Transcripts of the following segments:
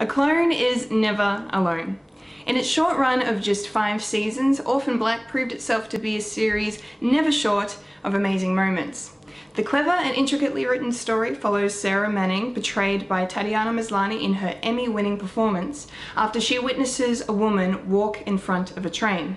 A clone is never alone. In its short run of just five seasons, Orphan Black proved itself to be a series never short of amazing moments. The clever and intricately written story follows Sarah Manning, portrayed by Tatiana Maslany in her Emmy-winning performance, after she witnesses a woman walk in front of a train.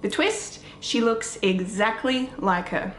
The twist? She looks exactly like her.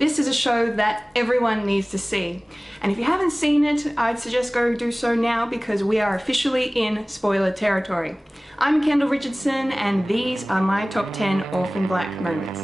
This is a show that everyone needs to see. And if you haven't seen it, I'd suggest go do so now because we are officially in spoiler territory. I'm Kendall Richardson and these are my top 10 Orphan Black moments.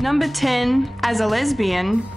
Number 10, as a lesbian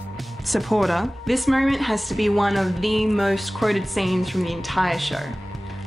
supporter, this moment has to be one of the most quoted scenes from the entire show.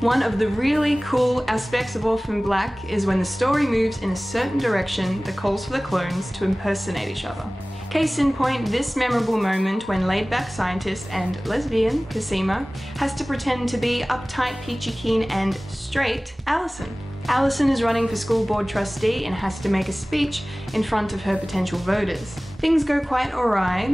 One of the really cool aspects of Orphan Black is when the story moves in a certain direction that calls for the clones to impersonate each other. Case in point, this memorable moment when laid-back scientist and lesbian Cosima has to pretend to be uptight, peachy keen and straight Alison. Alison is running for school board trustee and has to make a speech in front of her potential voters. Things go quite awry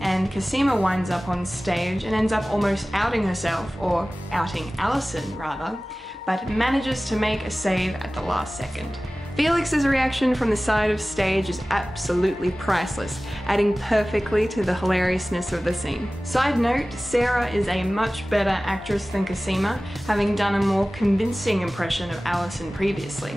and Cosima winds up on stage and ends up almost outing herself, or outing Alison rather, but manages to make a save at the last second. Felix's reaction from the side of stage is absolutely priceless, adding perfectly to the hilariousness of the scene. Side note, Sarah is a much better actress than Cosima, having done a more convincing impression of Alison previously,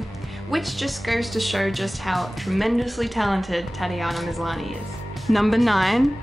which just goes to show just how tremendously talented Tatiana Maslany is. Number 9.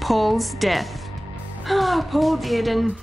Paul's death. Ah, Paul Dearden.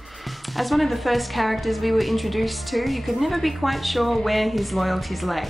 As one of the first characters we were introduced to, you could never be quite sure where his loyalties lay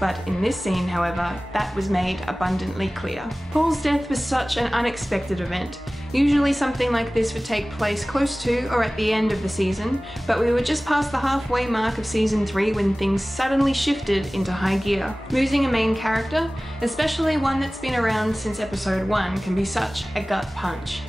but in this scene, however, that was made abundantly clear. Paul's death was such an unexpected event. Usually something like this would take place close to or at the end of the season, but we were just past the halfway mark of season 3 when things suddenly shifted into high gear. Losing a main character, especially one that's been around since episode 1, can be such a gut punch.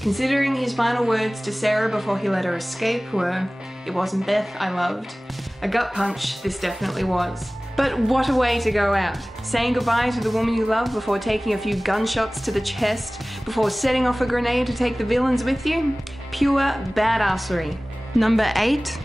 Considering his final words to Sarah before he let her escape were, it wasn't Beth I loved. A gut punch this definitely was. But what a way to go out. Saying goodbye to the woman you love before taking a few gunshots to the chest, before setting off a grenade to take the villains with you? Pure badassery. Number 8.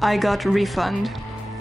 I got refund.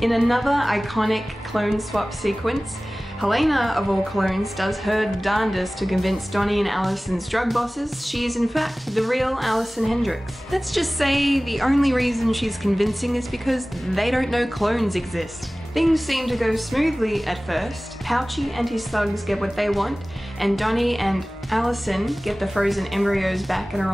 In another iconic clone swap sequence, Helena, of all clones, does her darndest to convince Donnie and Alison's drug bosses she is in fact the real Alison Hendrix. Let's just say the only reason she's convincing is because they don't know clones exist. Things seem to go smoothly at first. Pouchy and his thugs get what they want, and Donnie and Alison get the frozen embryos back and are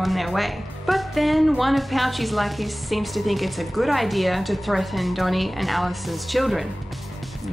on their way. But then one of Pouchy's lackeys seems to think it's a good idea to threaten Donnie and Alison's children.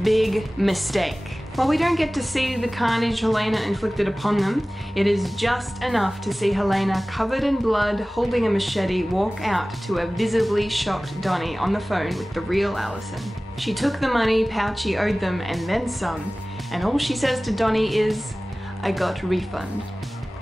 Big mistake. While we don't get to see the carnage Helena inflicted upon them, it is just enough to see Helena covered in blood holding a machete walk out to a visibly shocked Donnie on the phone with the real Alison. She took the money Pouchy owed them and then some, and all she says to Donnie is, I got refund.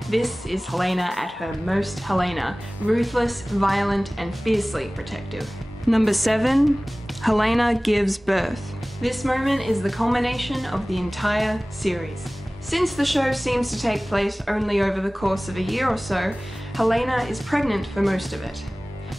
This is Helena at her most Helena, ruthless, violent, and fiercely protective. Number 7. Helena gives birth. This moment is the culmination of the entire series. Since the show seems to take place only over the course of a year or so, Helena is pregnant for most of it.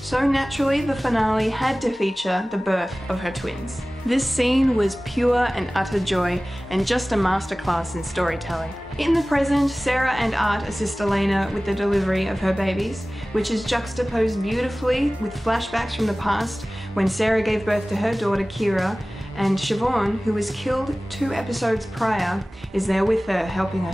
So naturally, the finale had to feature the birth of her twins. This scene was pure and utter joy and just a masterclass in storytelling. In the present, Sarah and Art assist Helena with the delivery of her babies, which is juxtaposed beautifully with flashbacks from the past when Sarah gave birth to her daughter Kira and Siobhan, who was killed two episodes prior, is there with her helping her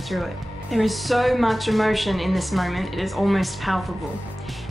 through it. There is so much emotion in this moment, it is almost palpable.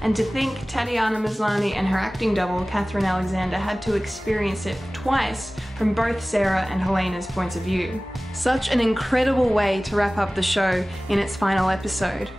And to think Tatiana Maslany and her acting double, Kathryn Alexandre, had to experience it twice from both Sarah and Helena's points of view. Such an incredible way to wrap up the show in its final episode.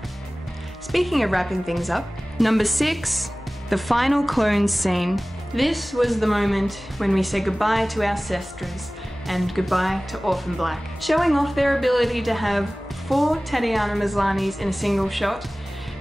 Speaking of wrapping things up, number six, the final clone scene. This was the moment when we say goodbye to our sestras and goodbye to Orphan Black. Showing off their ability to have four Tatiana Maslanys in a single shot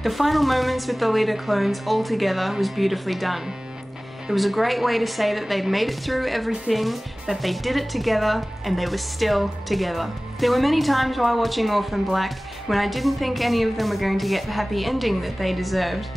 the final moments with the Leda clones all together was beautifully done. It was a great way to say that they'd made it through everything, that they did it together, and they were still together. There were many times while watching Orphan Black when I didn't think any of them were going to get the happy ending that they deserved.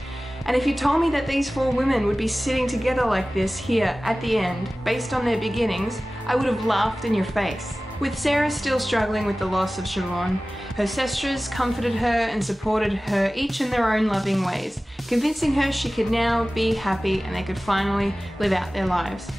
And if you told me that these four women would be sitting together like this here at the end, based on their beginnings, I would have laughed in your face. With Sarah still struggling with the loss of Siobhan, her sisters comforted her and supported her each in their own loving ways, convincing her she could now be happy and they could finally live out their lives.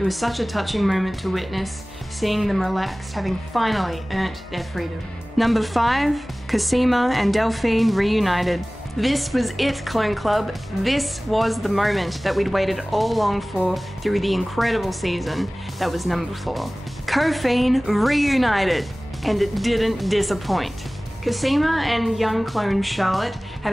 It was such a touching moment to witness, seeing them relaxed, having finally earned their freedom. Number 5, Cosima and Delphine reunited. This was it, Clone Club. This was the moment that we'd waited all along for through the incredible season that was number 4. Cophine reunited, and it didn't disappoint. Cosima and young clone Charlotte had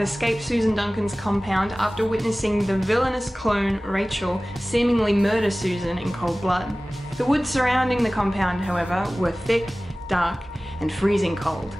escaped Susan Duncan's compound after witnessing the villainous clone Rachel seemingly murder Susan in cold blood. The woods surrounding the compound, however, were thick, dark, and freezing cold.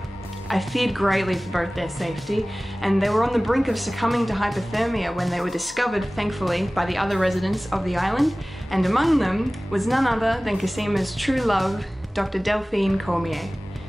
I feared greatly for both their safety, and they were on the brink of succumbing to hypothermia when they were discovered, thankfully, by the other residents of the island, and among them was none other than Cosima's true love, Dr. Delphine Cormier.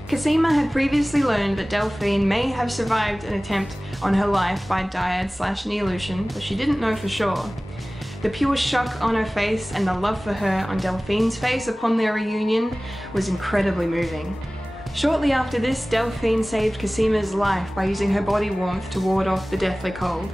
Cosima had previously learned that Delphine may have survived an attempt on her life by Dyad slash Neolution, but she didn't know for sure. The pure shock on her face and the love for her on Delphine's face upon their reunion was incredibly moving. Shortly after this, Delphine saved Cosima's life by using her body warmth to ward off the deathly cold.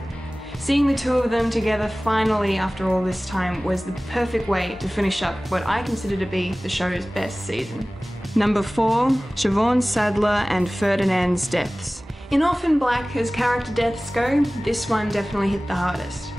Seeing the two of them together finally after all this time was the perfect way to finish up what I consider to be the show's best season. Number 4, Siobhan Sadler and Ferdinand's deaths. In Orphan Black, as character deaths go, this one definitely hit the hardest.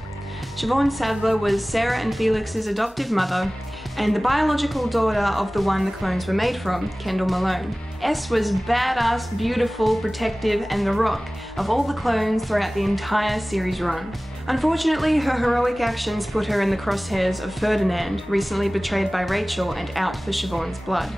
Siobhan Sadler was Sarah and Felix's adoptive mother and the biological daughter of the one the clones were made from, Kendall Malone. S was badass, beautiful, protective, and the rock of all the clones throughout the entire series run. Unfortunately, her heroic actions put her in the crosshairs of Ferdinand, recently betrayed by Rachel and out for Siobhan's blood.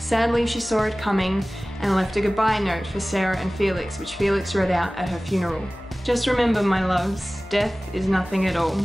Sadly, she saw it coming and left a goodbye note for Sarah and Felix, which Felix read out at her funeral. Just remember, my loves, death is nothing at all.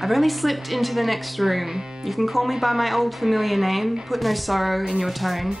I've only slipped into the next room. You can call me by my old familiar name, put no sorrow in your tone.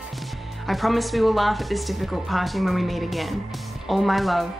I promise we will laugh at this difficult parting when we meet again. All my love,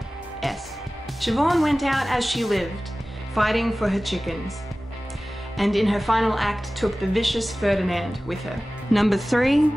S. Siobhan went out as she lived, fighting for her chickens, and in her final act took the vicious Ferdinand with her. Number 3,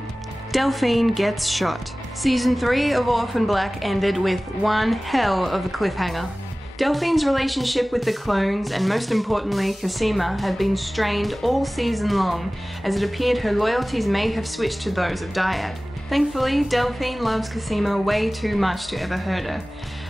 Delphine gets shot. Season 3 of Orphan Black ended with one hell of a cliffhanger. Delphine's relationship with the clones, and most importantly Cosima, had been strained all season long, as it appeared her loyalties may have switched to those of Dyad. Thankfully, Delphine loves Cosima way too much to ever hurt her,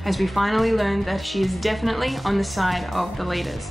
as we finally learn that she is definitely on the side of the Ledas.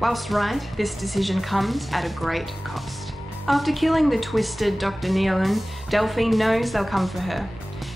Whilst right, this decision comes at a great cost. After killing the twisted Dr. Nealon, Delphine knows they'll come for her.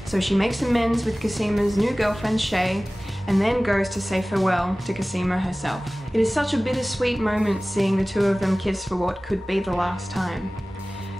So she makes amends with Cosima's new girlfriend Shay, and then goes to say farewell to Cosima herself. It is such a bittersweet moment seeing the two of them kiss for what could be the last time.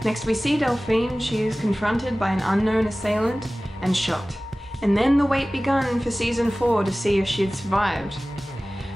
Next we see Delphine, she is confronted by an unknown assailant and shot. And then the wait begun for season 4 to see if she had survived.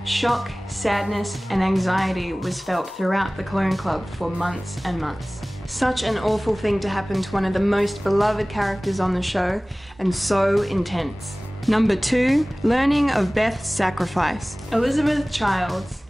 Shock, sadness, and anxiety was felt throughout the Clone Club for months and months. Such an awful thing to happen to one of the most beloved characters on the show, and so intense. Number 2, Learning of Beth's Sacrifice. Elizabeth Childs,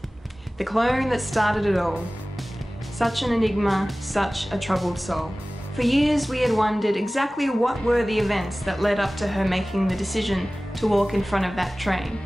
the clone that started it all. Such an enigma, such a troubled soul. For years we had wondered exactly what were the events that led up to her making the decision to walk in front of that train.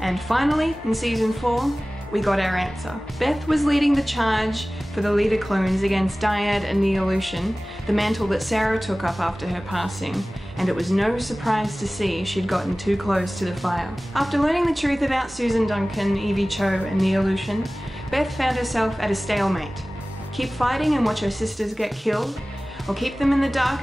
And finally, in season 4, we got our answer. Beth was leading the charge for the Leda clones against Dyad and Neolution, the mantle that Sarah took up after her passing, and it was no surprise to see she'd gotten too close to the fire. After learning the truth about Susan Duncan, Evie Cho, and Neolution, Beth found herself at a stalemate. Keep fighting and watch her sisters get killed, or keep them in the dark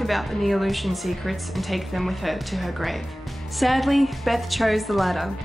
about the Neolution secrets and take them with her to her grave. Sadly, Beth chose the latter,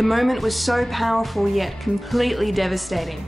the moment was so powerful yet completely devastating.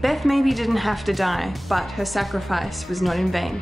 Beth maybe didn't have to die, but her sacrifice was not in vain.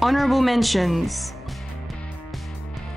Honourable mentions.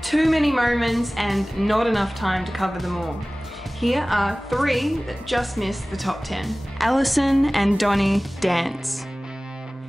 Too many moments and not enough time to cover them all. Here are three that just missed the top 10. Alison and Donnie dance.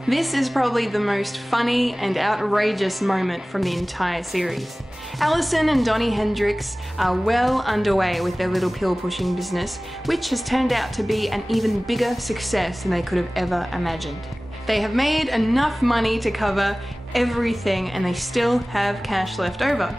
This is probably the most funny and outrageous moment from the entire series. Alison and Donnie Hendrix are well underway with their little pill pushing business, which has turned out to be an even bigger success than they could have ever imagined. They have made enough money to cover everything and they still have cash left over.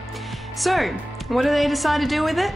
So, what do they decide to do with it?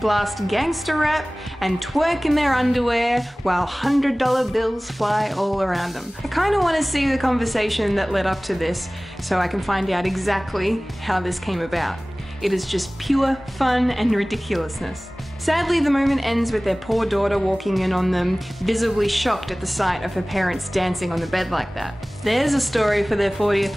Blast gangster rap, and twerk in their underwear while $100 bills fly all around them. I kinda wanna see the conversation that led up to this so I can find out exactly how this came about. It is just pure fun and ridiculousness. Sadly, the moment ends with their poor daughter walking in on them, visibly shocked at the sight of her parents dancing on the bed like that. There's a story for their 40th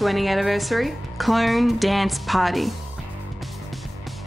wedding anniversary. Clone Dance Party.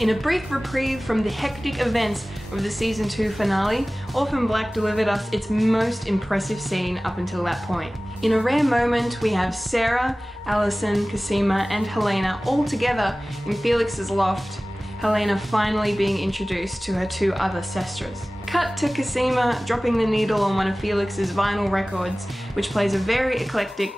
In a brief reprieve from the hectic events of the season 2 finale, Orphan Black delivered us its most impressive scene up until that point. In a rare moment, we have Sarah, Alison, Cosima, and Helena all together in Felix's loft, Helena finally being introduced to her two other sestras. Cut to Cosima dropping the needle on one of Felix's vinyl records, which plays a very eclectic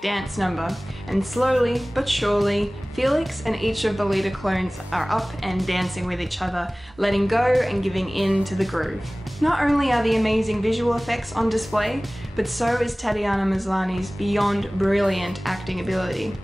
dance number, and slowly but surely, Felix and each of the Leda clones are up and dancing with each other, letting go and giving in to the groove. Not only are the amazing visual effects on display, but so is Tatiana Maslany's beyond brilliant acting ability.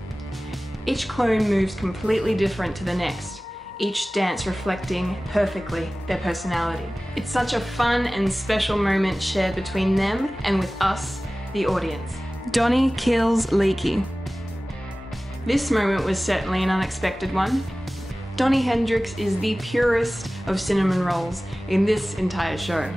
Each clone moves completely different to the next, each dance reflecting perfectly their personality. It's such a fun and special moment shared between them and with us, the audience. Donnie kills Leekie. This moment was certainly an unexpected one. Donnie Hendrix is the purest of cinnamon rolls in this entire show.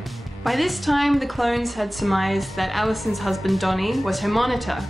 By this time, the clones had surmised that Alison's husband Donnie was her monitor,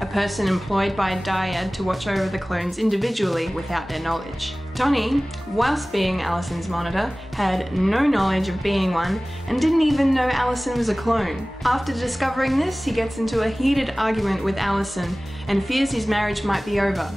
a person employed by Dyad to watch over the clones individually without their knowledge. Donnie, whilst being Alison's monitor, had no knowledge of being one and didn't even know Alison was a clone. After discovering this, he gets into a heated argument with Alison and fears his marriage might be over.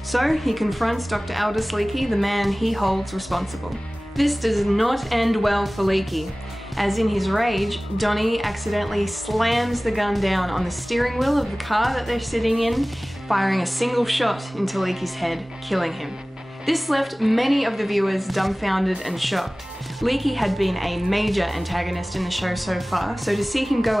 So he confronts Dr. Aldous Leekie, the man he holds responsible. This does not end well for Leekie, as in his rage, Donnie accidentally slams the gun down on the steering wheel of the car that they're sitting in, firing a single shot into Leekie's head, killing him. This left many of the viewers dumbfounded and shocked. Leekie had been a major antagonist in the show so far, so to see him go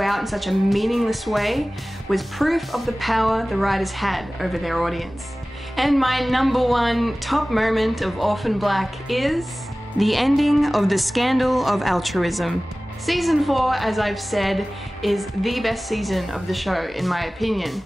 out in such a meaningless way was proof of the power the writers had over their audience. And my number one top moment of Orphan Black is the ending of the scandal of altruism. Season 4, as I've said, is the best season of the show in my opinion.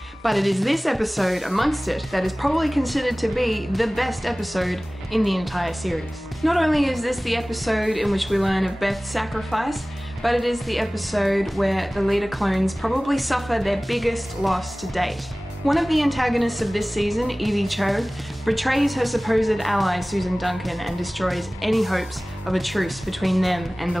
But it is this episode amongst it that is probably considered to be the best episode in the entire series. Not only is this the episode in which we learn of Beth's sacrifice, but it is the episode where the Leda clones probably suffer their biggest loss to date. One of the antagonists of this season, Evie Cho, betrays her supposed ally Susan Duncan and destroys any hopes of a truce between them and the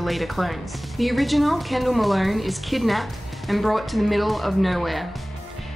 Leda clones. The original, Kendall Malone, is kidnapped and brought to the middle of nowhere.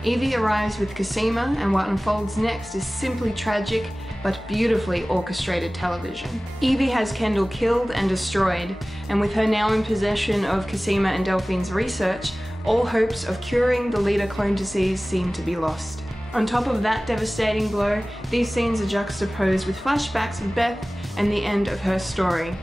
Evie arrives with Cosima and what unfolds next is simply tragic but beautifully orchestrated television. Evie has Kendall killed and destroyed, and with her now in possession of Cosima and Delphine's research, all hopes of curing the Leda clone disease seem to be lost. On top of that devastating blow, these scenes are juxtaposed with flashbacks of Beth and the end of her story.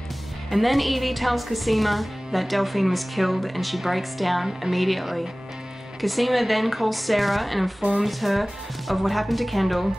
And then Evie tells Cosima that Delphine was killed and she breaks down immediately. Cosima then calls Sarah and informs her of what happened to Kendall,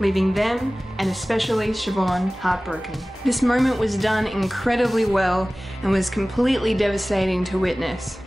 leaving them, and especially Siobhan, heartbroken. This moment was done incredibly well and was completely devastating to witness.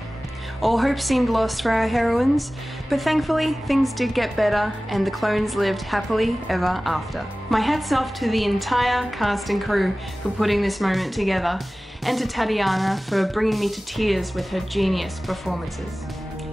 All hope seemed lost for our heroines, but thankfully things did get better and the clones lived happily ever after. My hats off to the entire cast and crew for putting this moment together and to Tatiana for bringing me to tears with her genius performances.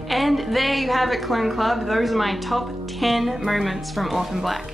And there you have it Clone Club, those are my top 10 moments from Orphan Black.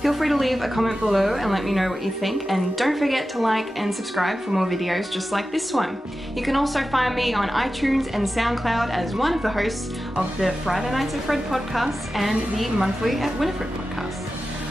Feel free to leave a comment below and let me know what you think and don't forget to like and subscribe for more videos just like this one. You can also find me on iTunes and SoundCloud as one of the hosts of the Friday Nights at Fred podcast and the Monthly at Winifred podcast.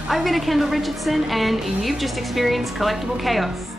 I've been a Kendall Richardson and you've just experienced collectible chaos.